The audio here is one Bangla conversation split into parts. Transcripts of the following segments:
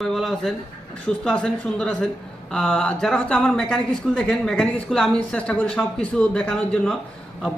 ভালো আছেন, সুস্থ আছেন, সুন্দর আছেন। যারা হচ্ছে আমার মেকানিক স্কুল দেখেন মেকানিক স্কুলে আমি চেষ্টা করি সব কিছু দেখানোর জন্য।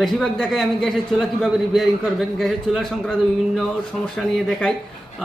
বেশিরভাগ দেখাই আমি গ্যাসের চুলা কীভাবে রিপেয়ারিং করবেন। গ্যাসের চুলার সংক্রান্ত বিভিন্ন সমস্যা নিয়ে দেখাই।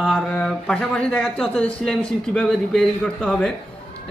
আর পাশাপাশি দেখাচ্ছে হচ্ছে সিলাই মেশিন কীভাবে রিপেয়ারিং করতে হবে।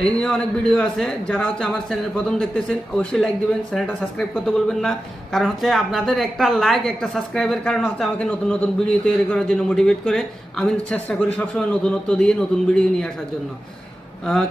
এই নিয়ে অনেক ভিডিও আছে। যারা হচ্ছে আমার চ্যানেল প্রথম দেখতেছেন, অবশ্যই লাইক দিবেন চ্যানেলটা সাবস্ক্রাইব করতে বলবেন না। কারণ হচ্ছে আপনাদের একটা লাইক একটা সাবস্ক্রাইবের কারণে হচ্ছে আমাকে নতুন নতুন ভিডিও তৈরি করার জন্য মোটিভেট করে। আমি চেষ্টা করি সবসময় নতুনত্ব দিয়ে, নতুন ভিডিও নিয়ে আসার জন্য।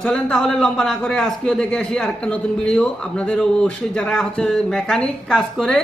চলেন তাহলে লম্বা না করে আজকেও দেখে আসি আরেকটা নতুন ভিডিও আপনাদের অবশ্যই যারা হচ্ছে মেকানিক কাজ করে,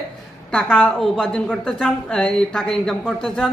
টাকা উপার্জন করতে চান টাকা ইনকাম করতে চান,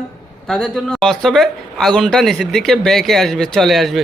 তাদের জন্য বাস্তবে আগুনটা নিচের দিকে বেঁকে আসবে, চলে আসবে।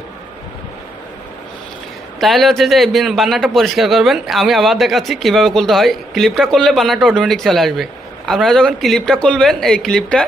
তাহলে হচ্ছে যে বান্নাটা পরিষ্কার করবেন। আমি আবার দেখাচ্ছি কীভাবে খুলতে হয়। ক্লিপটা করলে বান্নাটা অটোমেটিক চলে আসবে। আপনারা যখন ক্লিপটা খুলবেন, এই ক্লিপটা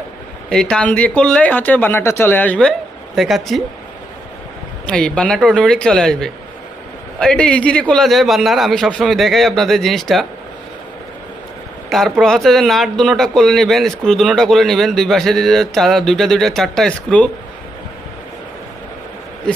এই টান দিয়ে করলেই হচ্ছে বান্নাটা চলে আসবে। দেখাচ্ছি। এই বান্নাটা অটোমেটিক চলে আসবে। এটা ইজিলি খোলা যায় বান্নার। আমি সবসময় দেখাই আপনাদের জিনিসটা। তারপর হচ্ছে যে নাট দুটোটা করে নেবেন স্ক্রু দুটোটা করে নেবেন। দুই পাশে দুইটা দুইটা চারটা স্ক্রু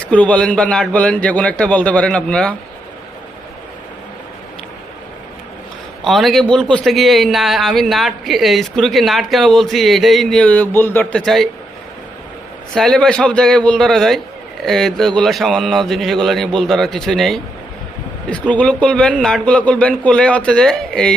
স্ক্রু বলেন বা নাট বলেন, যে কোনো একটা বলতে পারেন আপনারা। অনেকে ভুল করতে গিয়ে এই না, আমি নাট স্ক্রুকে নাট কেন বলছি, এটাই ভুল ধরতে চাই। চাইলে ভাই সব জায়গায় ভুল ধরা যায়। এগুলো সামান্য জিনিস, এগুলো নিয়ে ভুল ধরার কিছু নেই। স্ক্রুগুলো খুলবেন, নাটগুলো খুলবেন, খুলে হচ্ছে যে এই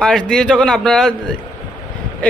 পাশ দিয়ে যখন আপনারা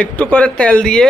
একটু করে তেল দিয়ে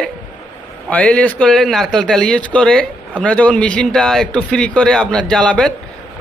অয়েল ইউজ করে নারকেল তেল ইউজ করে আপনারা যখন মেশিনটা একটু ফ্রি করে আপনার জ্বালাবেন,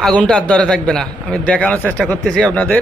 আগুনটা আর ধরে থাকবে না। আমি দেখানোর চেষ্টা করতেছি আপনাদের।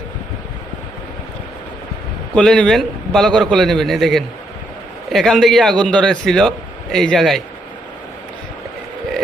কোলে নেবেন, ভালো করে কোলে নেবেন, এই দেখেন। এখান থেকে আগুন ধরে ছিল এই জায়গায়।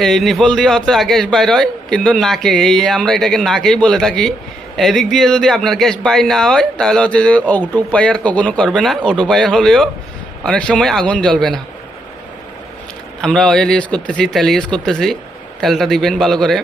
এই নিফল দিয়ে হচ্ছে গ্যাস বাইর হয়, কিন্তু নাকে, এই আমরা এটাকে নাকেই বলে থাকি। এদিক দিয়ে যদি আপনার গ্যাস বাই না হয়, তাহলে হচ্ছে যে অটো পায়ার কখনো করবে না। অটো পায়ার হলেও অনেক সময় আগুন জ্বলবে না। আমরা অয়েল ইউজ করতেছি, তেল ইউজ করতেছি। তেলটা দিবেন ভালো করে,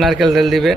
নারকেল তেল দিবেন।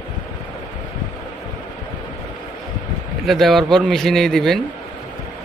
এটা দেওয়ার পর মেশিনেই দিবেন।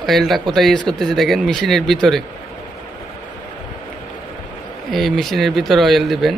অয়েলটা কোথায় ইউজ করতেছি দেখেন, মেশিনের ভিতরে। এই মেশিনের ভিতরে অয়েল দিবেন।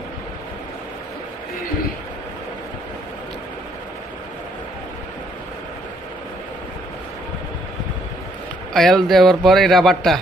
অয়েল দেওয়ার পর এই রাবারটা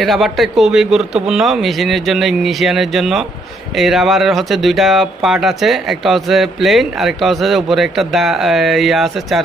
এই রাবারটা খুবই গুরুত্বপূর্ণ, মেশিনের জন্য, ইগনিশিয়ানের জন্য। এই রাবারের হচ্ছে দুইটা পার্ট আছে, একটা হচ্ছে প্লেন আর একটা হচ্ছে উপরে একটা দা ইয়া আছে, চার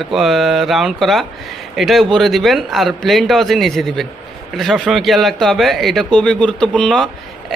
রাউন্ড করা। এটা উপরে দিবেন আর প্লেনটা হচ্ছে নিচে দিবেন। এটা সবসময় খেয়াল রাখতে হবে, এটা খুবই গুরুত্বপূর্ণ।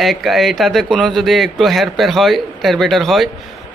এক, এটাতে কোনো যদি একটু হেরপের হয় টেরবেটার হয়,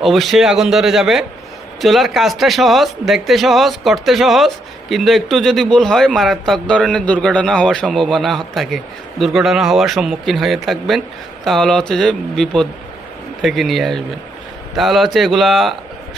অবশ্যই আগুন ধরে যাবে। চুলার কাজটা সহজ, দেখতে সহজ, করতে সহজ, কিন্তু একটু যদি ভুল হয়, মারাত্মক ধরনের দুর্ঘটনা হওয়ার সম্ভাবনা থাকে। দুর্ঘটনা হওয়ার সম্মুখীন হয়ে থাকবেন, তাহলে হচ্ছে যে বিপদ থেকে নিয়ে আসবেন। তাহলে হচ্ছে এগুলা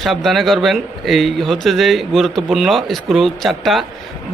সাবধানে করবেন। এই হচ্ছে যে গুরুত্বপূর্ণ স্ক্রু চারটা,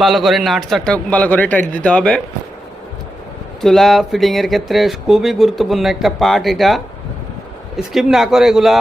ভালো করে নাট চারটা ভালো করে টাইট দিতে হবে। চুলা ফিটিংয়ের ক্ষেত্রে খুবই গুরুত্বপূর্ণ একটা পার্ট এটা। স্কিপ না করে এগুলা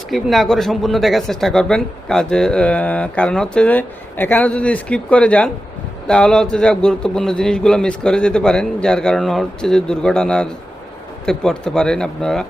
স্কিপ না করে সম্পূর্ণ দেখার চেষ্টা করবেন। কাজে কারণ হচ্ছে যে, এখানে যদি স্কিপ করে যান, তাহলে হচ্ছে যে গুরুত্বপূর্ণ জিনিসগুলো মিস করে যেতে পারেন, যার কারণে হচ্ছে যে দুর্ঘটনাতে পড়তে পারেন আপনারা।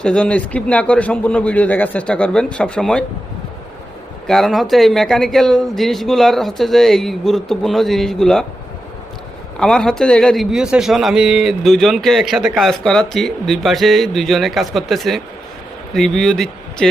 সেজন্য স্কিপ না করে সম্পূর্ণ ভিডিও দেখার চেষ্টা করবেন সব সময় কারণ হচ্ছে এই মেকানিক্যাল জিনিসগুলোর হচ্ছে যে এই গুরুত্বপূর্ণ জিনিসগুলো। আমার হচ্ছে যে এটা রিভিউ সেশন আমি দুজনকে একসাথে কাজ করাচ্ছি, দুই পাশেই দুইজনে কাজ করতেছে। রিভিউ দিচ্ছে।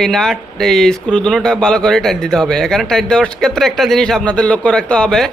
এই নাট, এই স্ক্রু দুটোটা ভালো করে টাইট দিতে হবে। এখানে টাইট দেওয়ার ক্ষেত্রে একটা জিনিস আপনাদের লক্ষ্য রাখতে হবে।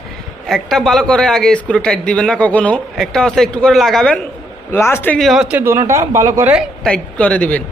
একটা ভালো করে আগে স্ক্রু টাইট দিবেন না কখনো। একটা হচ্ছে একটু করে লাগাবেন। লাস্টে গিয়ে হচ্ছে দুটোটা ভালো করে টাইট করে দিবেন।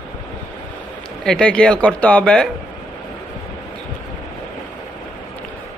এটাই খেয়াল করতে হবে।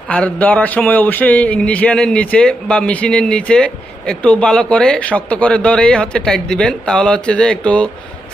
আর ধরার সময় অবশ্যই ইগনিশিয়ানের নিচে বা মেশিনের নিচে একটু ভালো করে, শক্ত করে ধরেই হচ্ছে টাইট দিবেন। তাহলে হচ্ছে যে একটু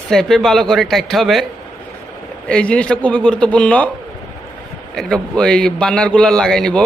সেপে ভালো করে টাইট হবে। এই জিনিসটা খুবই গুরুত্বপূর্ণ। একটু ওই বান্নারগুলো লাগাই নিব।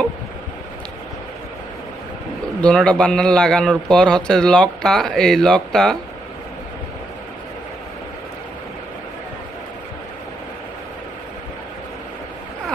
দোনোটা বান্নার লাগানোর পর হচ্ছে লকটা এই লকটা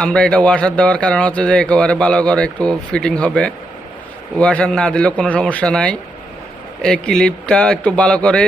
আমরা এটা ওয়াশার দেওয়ার কারণ হচ্ছে যে একেবারে ভালো করে একটু ফিটিং হবে। ওয়াশার না দিলেও কোনো সমস্যা নাই। এই ক্লিপটা একটু ভালো করে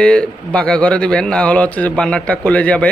বাঁকা করে দিবেন, না হলে হচ্ছে যে বান্নারটা কলে যাবে।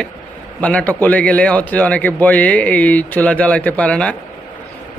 বান্নারটা কলে গেলে হচ্ছে অনেকে বয়ে এই চুলা জ্বালাইতে পারে না।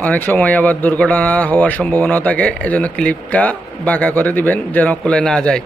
অনেক সময় আবার দুর্ঘটনা হওয়ার সম্ভাবনা থাকে, এজন্য ক্লিপটা বাঁকা করে দিবেন যেন খুলে না যায়।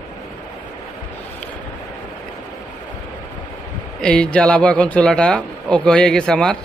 এই জ্বালাবো এখন চুলাটা, ওকে হয়ে গেছে আমার।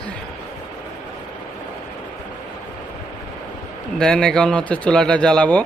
দেন এখন হচ্ছে চুলাটা জ্বালাবো।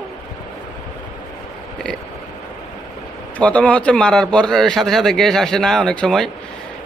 প্রথমে হচ্ছে মারার পর সাথে সাথে গ্যাস আসে না অনেক সময়।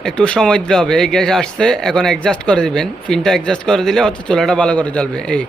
একটু সময় দিতে হবে। এই গ্যাস আসছে, এখন অ্যাডজাস্ট করে দিবেন। ফিনটা অ্যাডজাস্ট করে দিলে হচ্ছে চুলাটা ভালো করে জ্বলবে। এই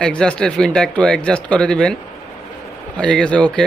অ্যাডজাস্টের ফিনটা একটু অ্যাডজাস্ট করে দিবেন। হয়ে গেছে ওকে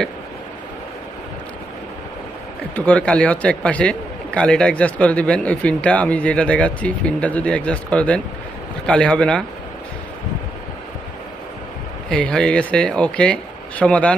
একটু করে কালি হচ্ছে এক পাশে। কালিটা অ্যাডজাস্ট করে দিবেন। ওই ফিনটা আমি যেটা দেখাচ্ছি, ফিনটা যদি অ্যাডজাস্ট করে দেন, কালি হবে না। এই হয়ে গেছে, ওকে, সমাধান।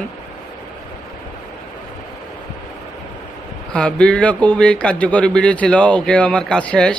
ভিডিওটা খুবই কার্যকরী ভিডিও ছিল, ওকে, আমার কাজ শেষ।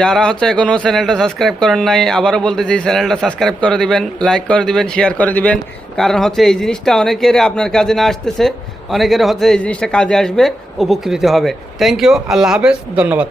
যারা হচ্ছে এখনও চ্যানেলটা সাবস্ক্রাইব করেন নাই, আবারও বলতেছি, চ্যানেলটা সাবস্ক্রাইব করে দিবেন, লাইক করে দিবেন শেয়ার করে দিবেন। কারণ হচ্ছে এই জিনিসটা অনেকের আপনার কাজে না আসতেছে অনেকের হচ্ছে এই জিনিসটা কাজে আসবে, উপকৃত হবে। থ্যাংক ইউ আল্লাহ হাফেজ, ধন্যবাদ।